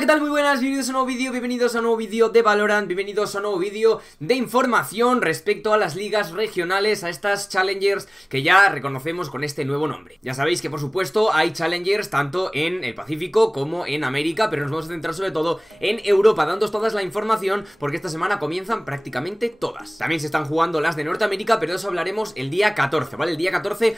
¿qué tal? Muy buenas, bienvenidos a un nuevo vídeo, bienvenidos a un nuevo vídeo de Valorant, bienvenidos a un nuevo vídeo de información respecto a las ligas regionales, a estas Challengers que ya reconocemos con este nuevo nombre. Ya sabéis que por supuesto hay Challengers tanto en el Pacífico como en América, pero nos vamos a centrar sobre todo en Europa, dándoos todas la información porque esta semana comienzan prácticamente todas. También se están jugando las de Norteamérica, pero de eso hablaremos el día 14, ¿vale? El día 14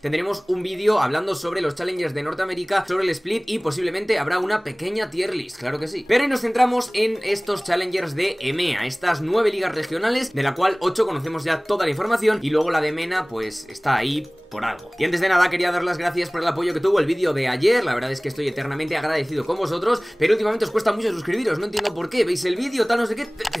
tendremos un vídeo hablando sobre los Challengers de Norteamérica, sobre el split y posiblemente habrá una pequeña tier list, claro que sí. Pero hoy nos centramos en estos challengers de EMEA, estas nueve ligas regionales, de la cual ocho conocemos ya toda la información y luego la de MENA pues está ahí por algo. Y antes de nada quería dar las gracias por el apoyo que tuvo el vídeo de ayer, la verdad es que estoy eternamente agradecido con vosotros, pero últimamente os cuesta mucho suscribiros, no entiendo por qué, veis el vídeo, tal no sé qué, te,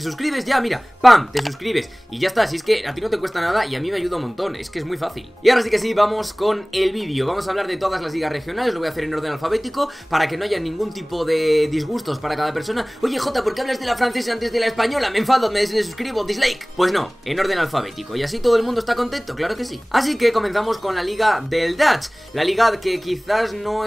suscribes ya, mira, pam, te suscribes y ya está, si es que a ti no te cuesta nada y a mí me ayuda un montón, es que es muy fácil. Y ahora sí que sí, vamos con el vídeo, vamos a hablar de todas las ligas regionales, lo voy a hacer en orden alfabético para que no haya ningún tipo de disgustos para cada persona. Oye Jota, ¿por qué hablas de la francesa antes de la española? Me enfado, me desuscribo, dislike. Pues no, en orden alfabético y así todo el mundo está contento, claro que sí. Así que comenzamos con la liga de el Dutch. La liga que quizás no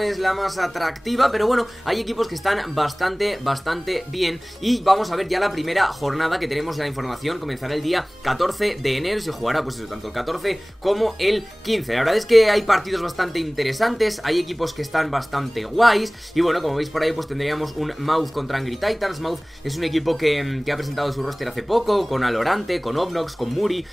es la más atractiva, pero bueno, hay equipos que están bastante, bastante bien. Y vamos a ver ya la primera jornada que tenemos la información. Comenzará el día 14 de enero, se jugará pues eso, tanto el 14 como el 15. La verdad es que hay partidos bastante interesantes, hay equipos que están bastante guays. Y bueno, como veis por ahí pues tendríamos un Mouth contra Angry Titans. Mouth es un equipo que, que ha presentado su roster hace poco, con Alorante, con Obnox, con Muri.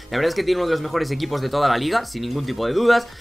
La verdad es que tiene uno de los mejores equipos de toda la liga, sin ningún tipo de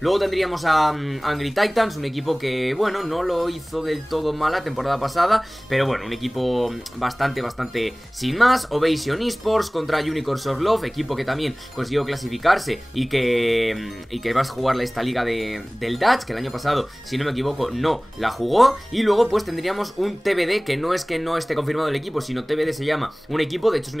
Luego tendríamos a mm, Angry Titans, un equipo que, bueno, no lo hizo del todo mal la temporada pasada, pero bueno, un equipo bastante, bastante sin más. Ovation Esports contra Unicorns of Love, equipo que también consiguió clasificarse y que, mm, y que vas a jugar esta liga de, del Dutch, que el año pasado, si no me equivoco, no la jugó. Y luego pues tendríamos un TBD, que no es que no esté confirmado el equipo, sino TBD se llama un equipo, de hecho es un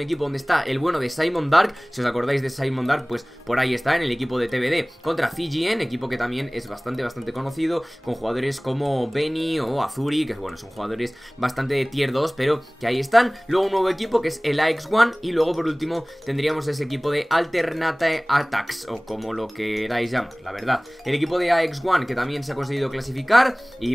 equipo donde está el bueno de Simon Dark, si os acordáis de Simon Dark, pues por ahí está en el equipo de TBD, contra Equipo que también es bastante, bastante conocido, con jugadores como Benny o Azuri, que bueno, son jugadores bastante de tier 2, pero que ahí están. Luego un nuevo equipo que es el AX1 y luego por último tendríamos ese equipo de Alternate Attacks, o como lo queráis llamar, la verdad. El equipo de AX1 que también se ha conseguido clasificar y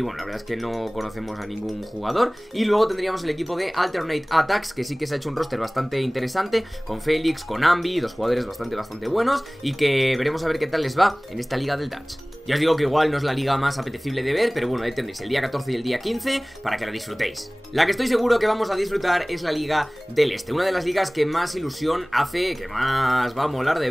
bueno, la verdad es que no conocemos a ningún jugador. Y luego tendríamos el equipo de Alternate Attacks, que sí que se ha hecho un roster bastante interesante, con Félix, con Ambi, dos jugadores bastante, bastante buenos y que veremos a ver qué tal les va en esta liga del Dutch. Ya os digo que igual no es la liga más apetecible de ver, pero bueno, ahí tendréis el día 14 y el día 15 para que la disfrutéis. La que estoy seguro que vamos a disfrutar es la Liga del Este, una de las ligas que más ilusión hace, que más va a molar de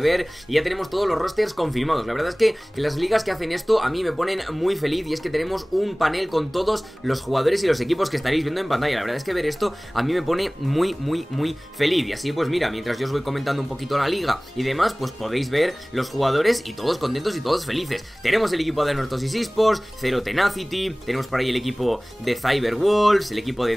ver, y ya tenemos todos los rosters confirmados. La verdad es que, las ligas que hacen esto a mí me ponen muy feliz, y es que tenemos un panel con todos los jugadores y los equipos que estaréis viendo en pantalla. La verdad es que ver esto a mí me pone muy, muy, muy feliz, y así pues mira, mientras yo os voy comentando un poquito la liga y demás, pues podéis ver los jugadores y todos contentos y todos felices. Tenemos el equipo de Nortosis Esports, Zero Tenacity, tenemos por ahí el equipo de Cyber Wolves, el equipo de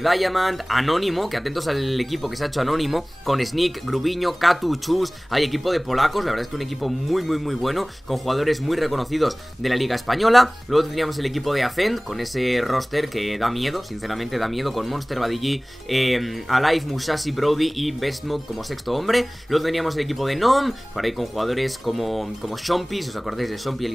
Diamond, Anónimo, que atentos al equipo que se ha hecho Anónimo, con Sneak, Grubiño, Katu, Chus, hay equipo de polacos, la verdad es que un equipo muy muy muy bueno, con jugadores muy reconocidos de la Liga Española, luego tendríamos el equipo de Ascend, con ese roster que da miedo, sinceramente da miedo, con Monster, Badigi, eh, Alive, Musashi, Brody y Best Mode como sexto hombre, luego tendríamos el equipo de Nom, por ahí con jugadores como, como Shompy, si os acordáis de Shompy el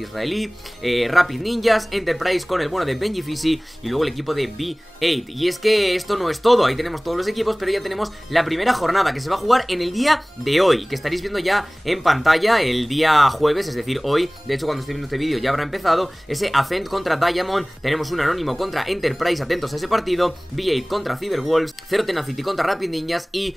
israelí, eh, Rapid Ninjas, Enterprise con el bueno de Benji Fisi y luego el equipo de B8. Y es que esto no es todo, ahí tenemos todos los equipos, pero ya tenemos la primera jornada que se va a jugar en el día de hoy, que estaréis viendo ya en pantalla el día jueves, es decir, hoy, de hecho cuando estoy viendo este vídeo ya habrá empezado, ese Ascent contra Diamond, tenemos un Anónimo contra Enterprise, atentos a ese partido, B8 contra Cyberwolves, Zero Tenacity contra Rapid Ninjas y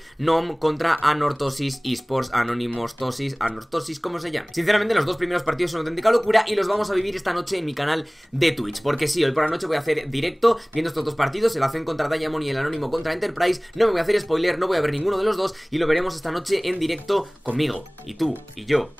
Nom contra Anortosis Esports, Anonymous Tosis, Anortosis, como se llame. Sinceramente los dos primeros partidos son auténtica locura y los vamos a vivir esta noche en mi canal de Twitch Porque sí, hoy por la noche voy a hacer directo Viendo estos dos partidos, el Azen contra Diamond y el Anónimo contra Enterprise No me voy a hacer spoiler, no voy a ver ninguno de los dos Y lo veremos esta noche en directo conmigo Y tú, y yo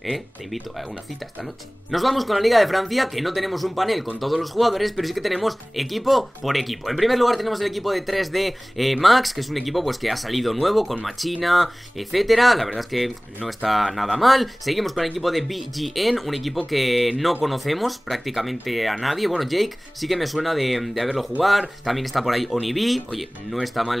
¿eh? Te invito a una cita esta noche. Nos vamos con la Liga de Francia, que no tenemos un panel con todos los jugadores, pero sí que tenemos equipo por equipo. En primer lugar tenemos el equipo de 3D eh, Max, que es un equipo pues que ha salido nuevo, con Machina, etcétera. La verdad es que no está nada mal. Seguimos con el equipo de BGN, un equipo que no conocemos prácticamente a nadie. Bueno, Jake sí que me suena de, de haberlo jugar. También está por ahí Onibi. Oye, no está mal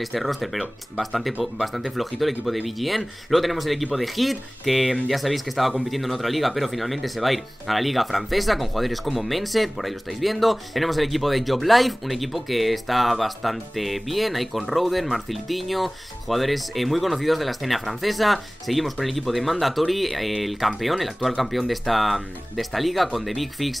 este roster, pero bastante, bastante flojito el equipo de BGN. Luego tenemos el equipo de Hit, que ya sabéis que estaba compitiendo en otra liga, pero finalmente se va a ir a la liga francesa con jugadores como Menset, por ahí lo estáis viendo. Tenemos el equipo de Job Life, un equipo que está bastante bien, ahí con Roden, Marcilitiño, jugadores eh, muy conocidos de la escena francesa. Seguimos con el equipo de Mandatory, el campeón, el actual campeón de esta, de esta liga, con The Big Fix,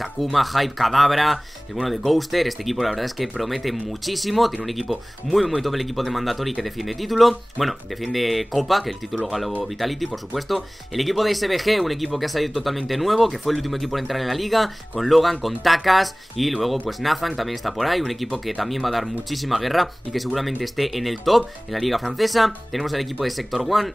Akuma, Hype, Cadabra, el bueno de Ghoster. Este equipo la verdad es que promete muchísimo, tiene un equipo muy muy top el equipo de Mandatory que defiende título, bueno, defiende Copa, que el título Galo Vitality, por supuesto. El equipo de SBG, un equipo que ha salido totalmente nuevo, que fue el último equipo en entrar en la liga, con Logan, con Takas y luego pues Nathan también está por ahí, un equipo que también va a dar muchísima guerra y que seguramente esté en el top en la liga francesa. Tenemos el equipo de Sector One,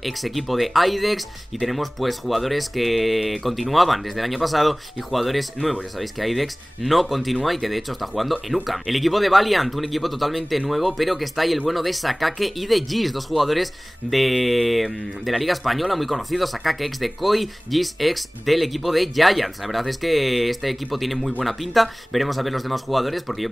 ex equipo de IDEX y tenemos pues jugadores que continuaban desde el año pasado y jugadores nuevos. Ya sabéis que IDEX no continúa y que de hecho está jugando en UCAM. El equipo de Valiant, un equipo totalmente nuevo, pero que está ahí el bueno de Sakake y de Gis, dos jugadores de, de la liga española muy conocidos, Sakake ex de Koi, Gis ex del equipo de Giants. La verdad es que este equipo tiene muy buena pinta, veremos a ver los demás jugadores porque yo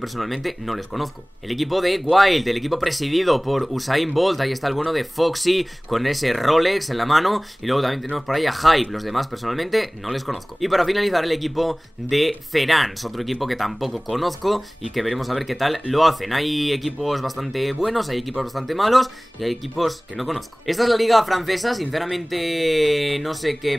personalmente no les conozco. El equipo de Wild, el equipo presidido por Usain Bolt, ahí está el bueno de Foxy con ese Rolex en la mano y luego también tenemos por ahí a Hype, los demás personalmente no les conozco. Y para finalizar el equipo de Ferans, otro equipo que tampoco conozco y que veremos a ver qué tal lo hacen. Hay equipos bastante buenos, hay equipos bastante malos y hay equipos que no conozco. Esta es la liga francesa, sinceramente no sé qué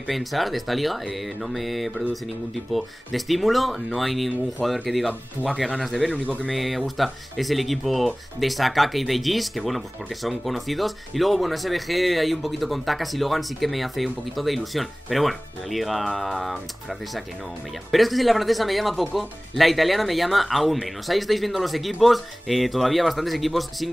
pensar de esta liga, eh, no me produce ningún tipo de estímulo, no hay ningún jugador que diga, puah, qué ganas de ver, lo único que me gusta es el equipo de Sakake y de Gis, que bueno, pues porque son conocidos, y luego bueno, SBG hay un poquito con Takas y Logan sí que me hace un poquito de ilusión, pero bueno, la liga francesa que no me llama. Pero es que si la francesa me llama poco, la italiana me llama aún menos, ahí estáis viendo los equipos, eh, todavía bastantes equipos sin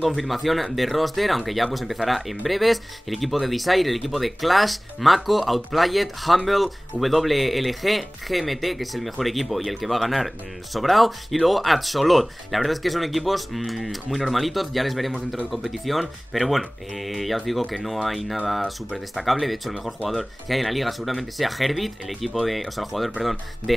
confirmación de roster, aunque ya pues empezará en breves, el equipo de Desire, el equipo de Clash, Mako, Outplayed, Humble, WLG, GMT, que es el mejor equipo y el que va a ganar mmm, sobrado, y luego Absolot. La verdad es que son equipos mmm, muy normalitos, ya les veremos dentro de competición, pero bueno, eh, ya os digo que no hay nada súper destacable, de hecho el mejor jugador que hay en la liga seguramente sea Herbit, el equipo de, o sea, el jugador, perdón, de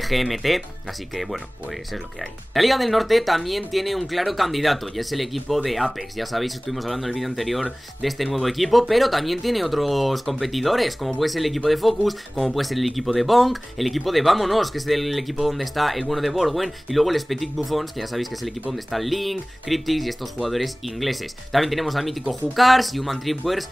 GMT, así que bueno, pues es lo que hay. La Liga del Norte también tiene un claro candidato, y es el equipo de Apex, ya sabéis, estuvimos hablando en el vídeo anterior de este nuevo equipo, pero también tiene otros competidores, como puede ser el equipo de Focus, como puede ser el equipo de Bonk, el equipo de Vámonos, que es el equipo donde está el bueno de Borwen, y luego el Spetic Buffons, que ya sabéis que es el equipo donde está Link, Cryptix y estos jugadores ingleses. También tenemos al mítico Hukars, Human Tripwares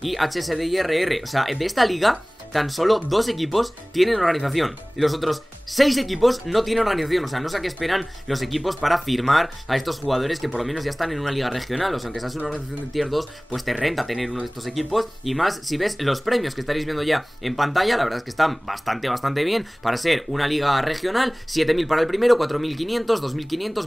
y HSDIRR. O sea, de esta liga tan solo dos equipos tienen organización. Los otros seis equipos no tienen organización. O sea, no sé a qué esperan los equipos para firmar a estos jugadores que por lo menos ya están en una liga regional. O sea, aunque seas una organización de tier 2, pues te renta tener uno de estos equipos. Y más si ves los premios que estaréis viendo ya en pantalla, la verdad es que están bastante, bastante bien para ser una liga regional. 7000 para el primero, 4500, 2500,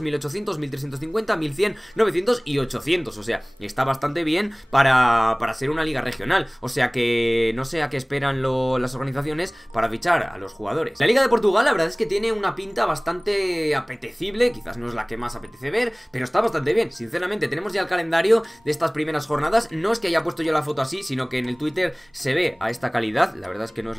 1800, 1350, 1100, 900 y 800. O sea, está bastante bien para, para ser una liga regional. O sea que no sé a qué esperan los las organizaciones para fichar a los jugadores. La Liga de Portugal la verdad es que tiene una pinta bastante apetecible, quizás no es la que más apetece ver, pero está bastante bien, sinceramente. Tenemos ya el calendario de estas primeras jornadas, no es que haya puesto yo la foto así, sino que en el Twitter se ve a esta calidad, la verdad es que no es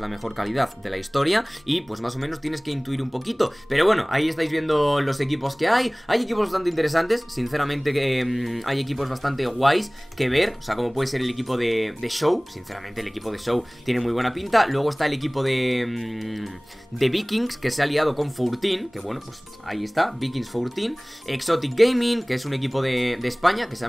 la mejor calidad de la historia y pues más o menos tienes que intuir un poquito. Pero bueno, ahí estáis viendo los equipos que hay, hay equipos bastante interesantes, sinceramente mmm, hay equipos bastante guays que ver, o sea, como puede ser el equipo de Show, sinceramente el equipo de Show tiene muy buena pinta Luego está el equipo de, mmm, de Vikings, que se ha aliado con 14, que bueno, pues ahí está, Vikings 14. Exotic Gaming, que es un equipo de, de España, que se ha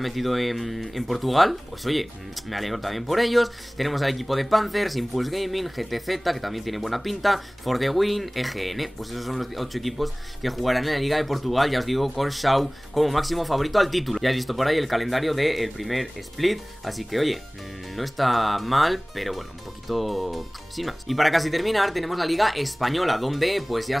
metido en, en, Portugal. Pues oye, mm, me alegro también por ellos. Tenemos al equipo de Panthers, Impulse Gaming, GTZ, que también tiene buena pinta, For the Win, EGN. Pues esos son los 8 equipos que jugarán en la Liga de Portugal, ya os digo, con Shaw como máximo favorito al título. Ya he visto por ahí el calendario del primer split, así que oye, mmm, no está mal, pero bueno, un poquito sin más. Y para casi terminar tenemos la Liga Española, donde pues ya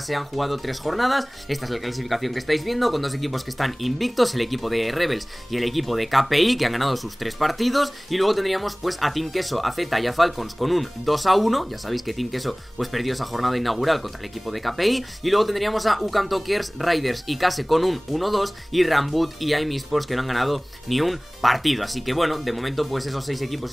se han jugado tres jornadas, esta es la clasificación que estáis viendo, con dos equipos que están invictos, el equipo de Rebels y el equipo de KPI, que han ganado sus tres partidos, y luego tendríamos pues a Team Queso, a Z y a Falcons con un 2 a 1, ya sabéis que Team Queso pues perdió esa jornada inaugural contra el equipo de KPI, y luego tendríamos a Ucan Tokers, Riders y Case con un 1-2, y Ramboot y Aimi Sports que no han ganado ni un partido, así que bueno, de momento pues esos seis equipos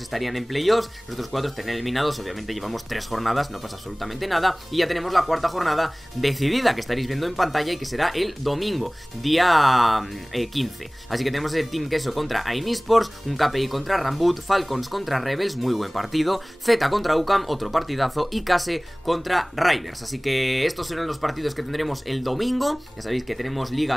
estarían en playoffs, los otros cuatro estarían eliminados, obviamente llevando llevamos tres jornadas, no pasa absolutamente nada. Y ya tenemos la cuarta jornada decidida, que estaréis viendo en pantalla y que será el domingo, día 15. Mm, eh, Así que tenemos el Team Queso contra AIM Esports, un KPI contra Rambut, Falcons contra Rebels, muy buen partido, Z contra UCAM, otro partidazo, y Kase contra Riders. Así que estos serán los partidos que tendremos el domingo. Ya sabéis que tenemos liga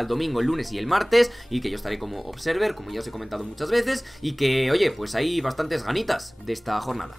el domingo, el lunes y el martes, y que yo estaré como observer, como ya os he comentado muchas veces, y que, oye, pues hay bastantes ganitas de esta jornada.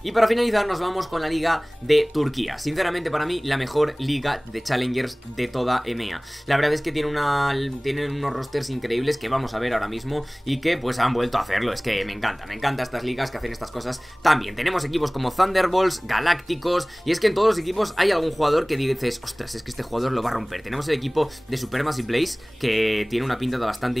Y para finalizar nos vamos con la liga de Turquía. Sinceramente para mí la mejor liga de Challengers de toda EMEA La verdad es que tiene una, tienen unos rosters increíbles que vamos a ver ahora mismo Y que pues han vuelto a hacerlo, es que me encanta, me encanta estas ligas que hacen estas cosas También tenemos equipos como Thunderbolts, Galácticos Y es que en todos los equipos hay algún jugador que dices Ostras, es que este jugador lo va a romper Tenemos el equipo de Supermassive Blaze que tiene una pinta bastante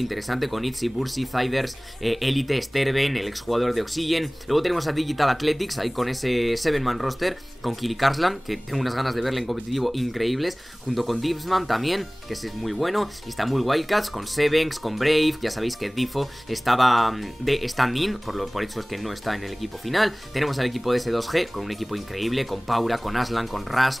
interesante Con Itzy, Bursi, Thiders, eh, Elite, Sterben, el exjugador de Oxygen. Luego tenemos a Digital Athletics, ahí con ese 7-man roster, con Kili Karslan, que tengo unas ganas de verle en competitivo increíbles, junto con Dipsman también, que es muy bueno, y está muy Wildcats, con Sevenx, con Brave, ya sabéis que Difo estaba mm, de stand-in, por, lo, por eso es que no está en el equipo final, tenemos al equipo de S2G, con un equipo increíble, con Paura, con Aslan, con Ras,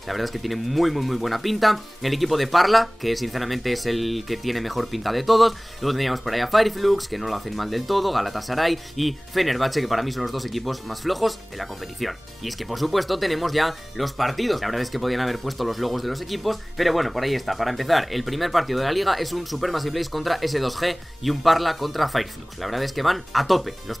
la verdad es que tiene muy muy muy buena pinta, el equipo de Parla, que sinceramente es el que tiene mejor pinta de todos, luego tendríamos por ahí a Fireflux, que no lo hacen mal del todo, Galatasaray y Fenerbahce, que para mí son los dos equipos más flojos de competición. Y es que por supuesto tenemos ya los partidos, la verdad es que podían haber puesto los logos de los equipos, pero bueno, por ahí está, para empezar, el primer partido de la liga es un Supermassive Blaze contra S2G y un Parla contra Fireflux, la verdad es que van a tope los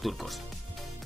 turcos.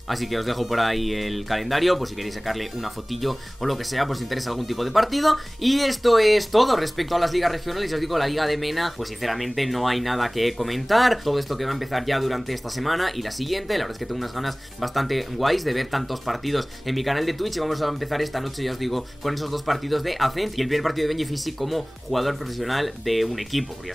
Así que os dejo por ahí el calendario, por si queréis sacarle una fotillo o lo que sea, por si interesa algún tipo de partido. Y esto es todo respecto a las ligas regionales. os digo, la liga de Mena, pues sinceramente no hay nada que comentar. Todo esto que va a empezar ya durante esta semana y la siguiente. La verdad es que tengo unas ganas bastante guays de ver tantos partidos en mi canal de Twitch. Y vamos a empezar esta noche, ya os digo, con esos dos partidos de Ascent y el primer partido de Benji Fisi como jugador profesional de un equipo. Porque ya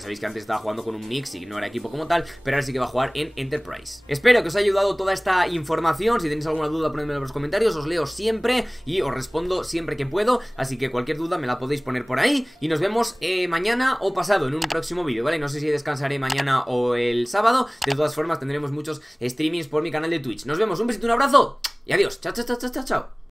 sabéis que antes estaba jugando con un mix y no era equipo como tal, pero ahora sí que va a jugar en Enterprise. Espero que os haya ayudado toda esta información si tenéis alguna duda ponedmelo en los comentarios, os leo siempre y os respondo siempre que puedo, así que cualquier duda me la podéis poner por ahí y nos vemos eh, mañana o pasado en un próximo vídeo, ¿vale? No sé si descansaré mañana o el sábado, de todas formas tendremos muchos streamings por mi canal de Twitch. Nos vemos, un besito, un abrazo y adiós, chao, chao, chao, chao, chao.